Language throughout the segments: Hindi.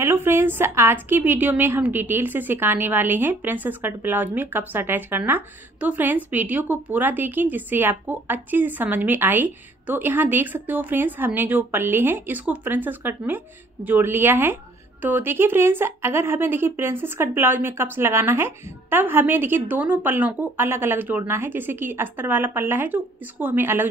हेलो फ्रेंड्स आज की वीडियो में हम डिटेल से सिखाने वाले हैं प्रिंसेस कट ब्लाउज में कप्स अटैच करना। तो फ्रेंड्स वीडियो को पूरा देखें जिससे आपको अच्छे से समझ में आई तो यहाँ देख सकते हो फ्रेंड्स हमने जो पल्ले हैं, इसको प्रिंसेस कट में जोड़ लिया है। तो देखिए फ्रेंड्स अगर हमें देखिए प्रिंसेस कट ब्लाउज में कप्स लगाना है, तब हमें देखिए दोनों पल्लों को अलग अलग जोड़ना है। जैसे कि अस्तर वाला पल्ला है जो इसको हमें अलग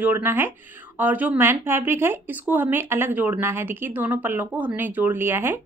जोड़ना है और जो मैन फैब्रिक है, इसको हमें अलग जोड़ना है। देखिए दोनों पल्लों को हमने जोड़ लिया है।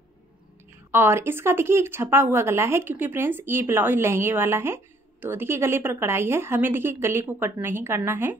और इसका देखिए एक छपा हुआ गला है क्योंकि फ्रेंड्स ये ब्लाउज लहंगे वाला है। तो देखिए गले पर कढ़ाई है। हमें देखिए गले को कट नहीं करना है।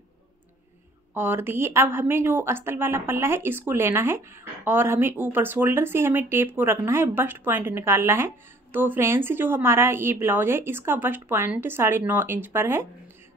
और देखिए अब हमें जो अस्तल वाला पल्ला है, इसको लेना है। और हमें ऊपर शोल्डर से हमें टेप को रखना है, बस्ट पॉइंट निकालना है। तो फ्रेंड्स जो हमारा ये ब्लाउज है, इसका बस्ट पॉइंट साढ़े नौ इंच पर है।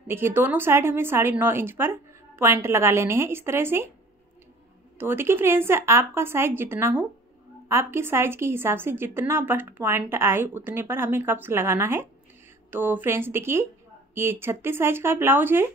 देखिए दोनों साइड हमें साढ़े नौ इंच पर पॉइंट लगा लेने हैं इस तरह से। तो देखिए फ्रेंड्स, आपका साइज़ जितना हो आपके साइज़ के हिसाब से जितना बस्ट पॉइंट आए, उतने पर हमें कप्स लगाना है। तो फ्रेंड्स देखिए, ये छत्तीस साइज़ का ब्लाउज है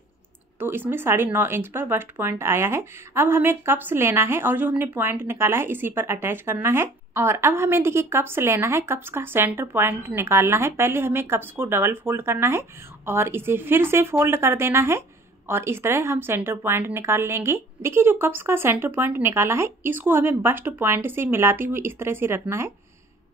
तो इसमें साढ़े नौ इंच पर बस्ट पॉइंट आया है। अब हमें कप्स लेना है और जो हमने पॉइंट निकाला है, इसी पर अटैच करना है। और अब हमें, देखिए कप्स लेना है कप्स का सेंटर पॉइंट निकालना है। पहले हमें कप्स को डबल फोल्ड करना है और इसे फिर से फोल्ड कर देना है। और इस तरह हम सेंटर पॉइंट निकाल लेंगे। देखिए, जो कप्स का सेंटर पॉइंट निकाला है, इसको हमें बस्ट पॉइंट से मिलाती हुई इस तरह से रखना है।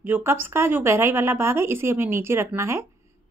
जो कप्स का जो गहराई वाला भाग है, इसे हमें नीचे रखना है।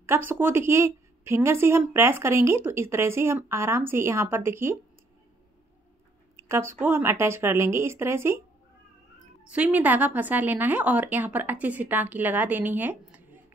कप्स को देखिए फिंगर से हम प्रेस करेंगे तो इस तरह से हम आराम से यहाँ पर देखिए कप्स को हम अटैच कर लेंगे इस तरह से। सुई में धागा फंसा लेना है और यहाँ पर अच्छे से टाँकी लगा देनी है।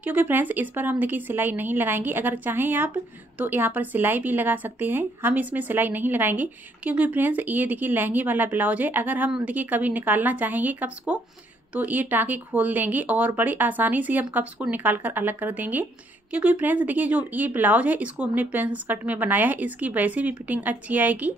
क्योंकि फ्रेंड्स इस पर हम देखिए सिलाई नहीं लगाएँगे। अगर चाहें आप तो यहाँ पर सिलाई भी लगा सकते हैं। हम इसमें सिलाई नहीं लगाएँगे क्योंकि फ्रेंड्स ये देखिए लहंगे वाला ब्लाउज है। अगर हम देखिए कभी निकालना चाहेंगे कप्स को तो ये टाँके खोल देंगे और बड़ी आसानी से हम कप्स को निकाल कर अलग कर देंगे। क्योंकि फ्रेंड्स देखिए जो ये ब्लाउज है, इसको हमने प्रिंसेस कट में बनाया है। इसकी वैसे भी फिटिंग अच्छी आएगी।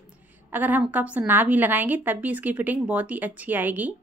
अगर हम कप्स ना भी लगाएँगे, तब भी इसकी फिटिंग बहुत ही अच्छी आएगी।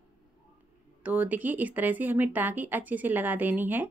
तो देखिए, इस तरह से हमें टाँकी अच्छे से लगा देनी है।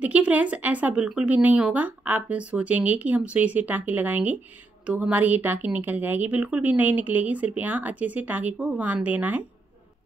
देखिए फ्रेंड्स ऐसा बिल्कुल भी नहीं होगा। आप सोचेंगे कि हम सुई से टाँकी लगाएँगे तो हमारी ये टाँकी निकल जाएगी। बिल्कुल भी नहीं निकलेगी, सिर्फ़ यहाँ अच्छे से टाँकी को बाँध देना है।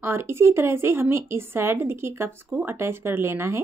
और इसी तरह से हमें इस साइड देखिए कप्स को अटैच कर लेना है।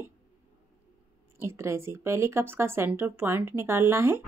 इस तरह से पहले कप्स का सेंटर पॉइंट निकालना है,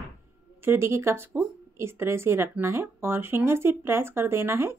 फिर देखिए कप्स को इस तरह से रखना है और फिंगर से प्रेस कर देना है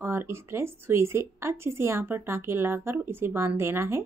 और इस तरह सुई से अच्छे से यहाँ पर टाँके लगाकर इसे बाँध देना है।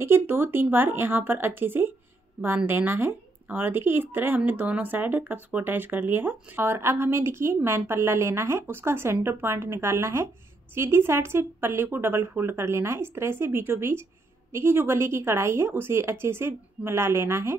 देखिए दो तीन बार यहाँ पर अच्छे से बाँध देना है। और देखिए, इस तरह हमने दोनों साइड कप्स को अटैच कर लिया है। और अब हमें देखिए, मैन पल्ला लेना है, उसका सेंटर पॉइंट निकालना है, सीधी साइड से पल्ले को डबल फोल्ड कर लेना है। इस तरह से बीचों बीच देखिए, जो गले की कढ़ाई है, उसे अच्छे से मिला लेना है।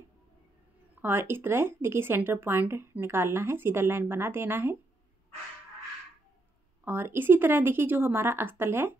और इस तरह देखिए, सेंटर पॉइंट निकालना है, सीधा लाइन बना देना है। और इसी तरह देखिए, जो हमारा अस्तल है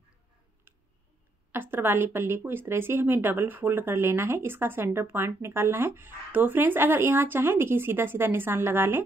अस्त्र वाली पल्ली को इस तरह से हमें डबल फोल्ड कर लेना है। इसका सेंटर पॉइंट निकालना है। तो फ्रेंड्स अगर यहाँ चाहें, देखिए सीधा सीधा निशान लगा लें।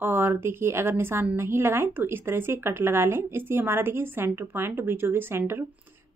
और देखिए, अगर निशान नहीं लगाएँ तो इस तरह से कट लगा लें। इससे हमारा, देखिए सेंटर पॉइंट बीचों बीच सेंटर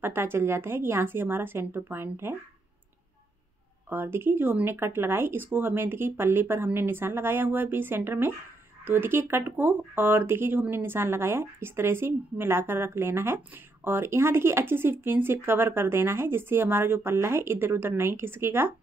पता चल जाता है कि यहाँ से हमारा सेंटर पॉइंट है। और देखिए, जो हमने कट लगाई, इसको हमें, देखिए, पल्ली पर हमने निशान लगाया हुआ है बीच सेंटर में। तो देखिए, कट को और देखिए, जो हमने निशान लगाया, इस तरह से मिलाकर रख लेना है। और यहाँ देखिए, अच्छे से पिन से कवर कर देना है, जिससे हमारा जो पल्ला है इधर उधर नहीं खिसकेगा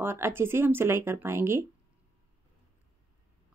और अच्छे से हम सिलाई कर पाएँगे।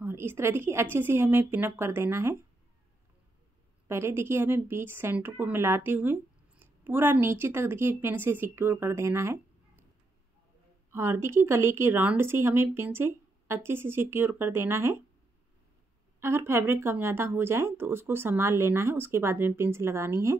और इस तरह देखिए, अच्छे से हमें पिनअप कर देना है। पहले देखिए, हमें बीच सेंटर को मिलाते हुए पूरा नीचे तक देखिए, पिन से सिक्योर कर देना है। और देखिए, गले के राउंड से हमें पिन से अच्छे से सिक्योर कर देना है। अगर फैब्रिक कम ज़्यादा हो जाए तो उसको संभाल लेना है, उसके बाद में पिन से लगानी है।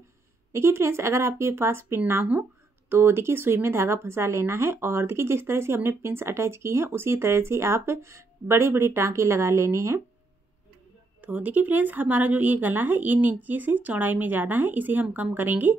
देखिए फ्रेंड्स अगर आपके पास पिन ना हो तो देखिए सुई में धागा फंसा लेना है और देखिए जिस तरह से हमने पिंस अटैच की हैं, उसी तरह से आप बड़ी बड़ी टाँके लगा लेने हैं। तो देखिए फ्रेंड्स हमारा जो ये गला है, ये नीचे से चौड़ाई में ज़्यादा है, इसे हम कम करेंगे।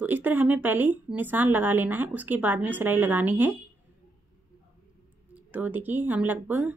तो इस तरह हमें पहले निशान लगा लेना है, उसके बाद में सिलाई लगानी है। तो देखिए हम लगभग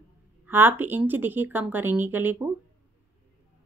हाफ़ इंच देखिए कम करेंगे गले को।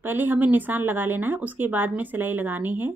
पहले हमें निशान लगा लेना है, उसके बाद में सिलाई लगानी है।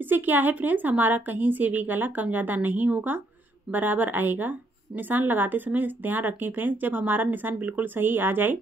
इससे क्या है फ्रेंड्स? हमारा कहीं से भी गला कम ज़्यादा नहीं होगा, बराबर आएगा। निशान लगाते समय ध्यान रखें फ्रेंड्स, जब हमारा निशान बिल्कुल सही आ जाए,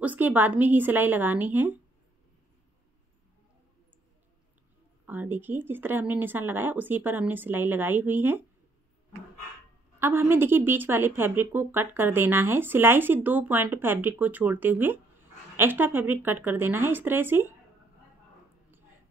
उसके बाद में ही सिलाई लगानी है। और देखिए, जिस तरह हमने निशान लगाया, उसी पर हमने सिलाई लगाई हुई है। अब हमें देखिए बीच वाले फैब्रिक को कट कर देना है। सिलाई से दो पॉइंट फैब्रिक को छोड़ते हुए एक्स्ट्रा फैब्रिक कट कर देना है इस तरह से।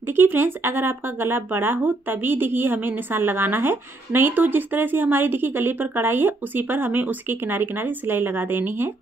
देखिए फ्रेंड्स अगर आपका गला बड़ा हो, तभी देखिए हमें निशान लगाना है। नहीं तो जिस तरह से हमारी देखिए गले पर कढ़ाई है, उसी पर हमें उसके किनारे किनारे सिलाई लगा देनी है।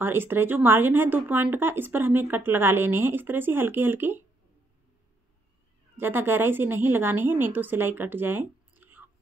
और इस तरह जो मार्जिन है दो पॉइंट का, इस पर हमें कट लगा लेने हैं। इस तरह से हल्के हल्के ज़्यादा गहराई से नहीं लगाने हैं, नहीं तो सिलाई कट जाए।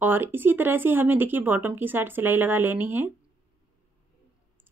और इसी तरह से हमें देखिए बॉटम की साइड सिलाई लगा लेनी है।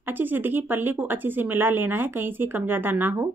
अच्छे से देखिए पल्ले को अच्छे से मिला लेना है, कहीं से कम ज़्यादा ना हो।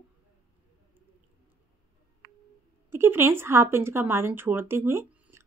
देखिए फ्रेंड्स हाफ़ इंच का मार्जिन छोड़ते हुए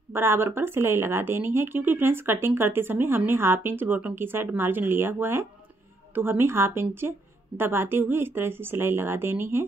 बराबर पर सिलाई लगा देनी है, क्योंकि फ्रेंड्स कटिंग करते समय हमने हाफ़ इंच बॉटम की साइड मार्जिन लिया हुआ है तो हमें हाफ़ इंच दबाते हुए इस तरह से सिलाई लगा देनी है।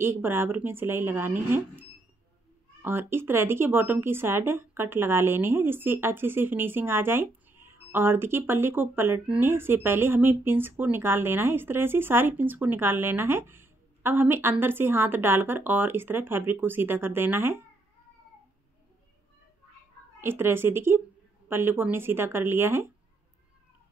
एक बराबर में सिलाई लगानी है और इस तरह देखिए बॉटम की साइड कट लगा लेने हैं जिससे अच्छे से फिनिशिंग आ जाए। और देखिए पल्ले को पलटने से पहले हमें पिंस को निकाल लेना है। इस तरह से सारी पिंस को निकाल लेना है। अब हमें अंदर से हाथ डालकर और इस तरह फैब्रिक को सीधा कर देना है। इस तरह से देखिए पल्ले को हमने सीधा कर लिया है।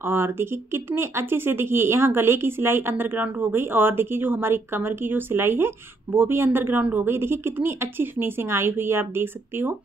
और देखिए कितने अच्छे से देखिए यहाँ गले की सिलाई अंडरग्राउंड हो गई और देखिए जो हमारी कमर की जो सिलाई है, वो भी अंडरग्राउंड हो गई। देखिए कितनी अच्छी फिनिशिंग आई हुई है, आप देख सकते हो।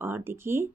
और देखिए,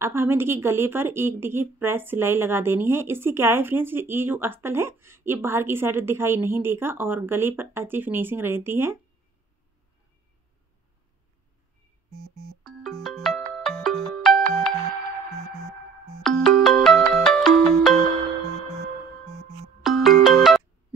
अब हमें देखिए गले पर एक देखिए प्रेस सिलाई लगा देनी है। इससे क्या है फ्रेंड्स ये जो अस्तर है, ये बाहर की साइड दिखाई नहीं देगा और गले पर अच्छी फिनिशिंग रहती है।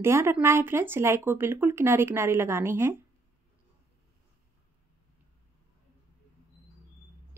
ध्यान रखना है फ्रेंड्स, सिलाई को बिल्कुल किनारे किनारे लगानी है।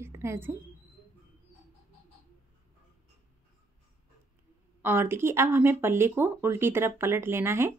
इस तरह से। और देखिए, अब हमें पल्ले को उल्टी तरफ़ पलट लेना है।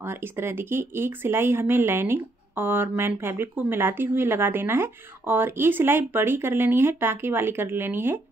और इस तरह देखिए, एक सिलाई हमें लाइनिंग और मैन फैब्रिक को मिलाते हुए लगा देना है। और ये सिलाई बड़ी कर लेनी है, टाँके वाली कर लेनी है।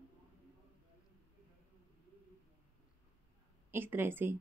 इस तरह से।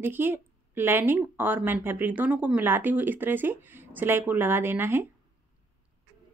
देखिए लाइनिंग और मैन फैब्रिक दोनों को मिलाते हुए इस तरह से सिलाई को लगा देना है।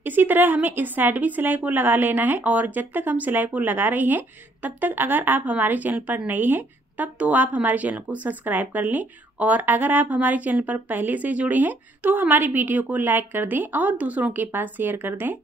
इसी तरह हमें इस साइड भी सिलाई को लगा लेना है और जब तक हम सिलाई को लगा रही हैं, तब तक अगर आप हमारे चैनल पर नए हैं, तब तो आप हमारे चैनल को सब्सक्राइब कर लें और अगर आप हमारे चैनल पर पहले से जुड़े हैं तो हमारी वीडियो को लाइक कर दें और दूसरों के पास शेयर कर दें।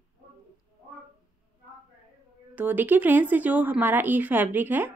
तो देखिए फ्रेंड्स जो हमारा ये फैब्रिक है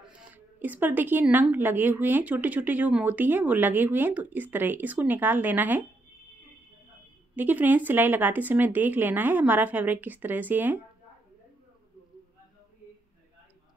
इस पर देखिए नंग लगे हुए हैं छोटे छोटे जो मोती हैं, वो लगे हुए हैं तो इस तरह इसको निकाल देना है। देखिए फ्रेंड्स, सिलाई लगाते समय देख लेना है, हमारा फैब्रिक किस तरह से है।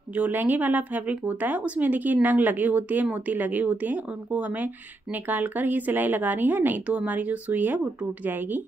जो लहंगे वाला फैब्रिक होता है, उसमें देखिए नंग लगे होते हैं, मोती लगे होते हैं, उनको हमें निकाल कर ही सिलाई लगानी है, नहीं तो हमारी जो सुई है, वो टूट जाएगी।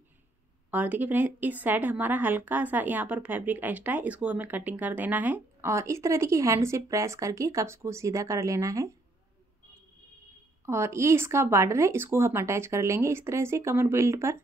और देखिए फ्रेंड्स, इस साइड हमारा हल्का सा यहाँ पर फैब्रिक एक्स्ट्रा है, इसको हमें कटिंग कर देना है। और इस तरह देखिए हैंड से प्रेस करके कप्स को सीधा कर लेना है। और ये इसका बॉर्डर है, इसको हम अटैच कर लेंगे इस तरह से कमर बेल्ट पर।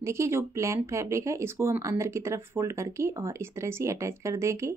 देखिए जो प्लेन फैब्रिक है, इसको हम अंदर की तरफ़ फोल्ड करके और इस तरह से अटैच कर देंगे।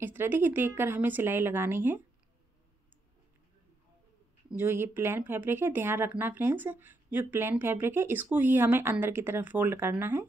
इस तरह देखिए देखकर हमें सिलाई लगानी है। जो ये प्लेन फैब्रिक है, ध्यान रखना फ्रेंड्स जो प्लेन फैब्रिक है, इसको ही हमें अंदर की तरफ़ फोल्ड करना है।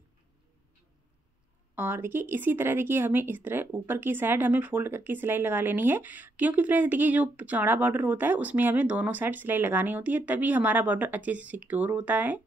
और देखिए, इसी तरह देखिए, हमें इस तरह ऊपर की साइड हमें फोल्ड करके सिलाई लगा लेनी है, क्योंकि फ्रेंड्स देखिए, जो चौड़ा बॉर्डर होता है, उसमें हमें दोनों साइड सिलाई लगानी होती है, तभी हमारा बॉर्डर अच्छे से सिक्योर होता है।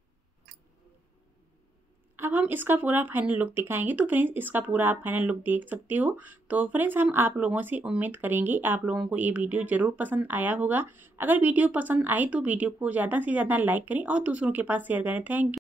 अब हम इसका पूरा फाइनल लुक दिखाएँगे। तो फ्रेंड्स इसका पूरा आप फाइनल लुक देख सकते हो। तो फ्रेंड्स हम आप लोगों से उम्मीद करेंगे, आप लोगों को ये वीडियो ज़रूर पसंद आया होगा। अगर वीडियो पसंद आई तो वीडियो को ज़्यादा से ज़्यादा लाइक करें और दूसरों के पास शेयर करें। Thank you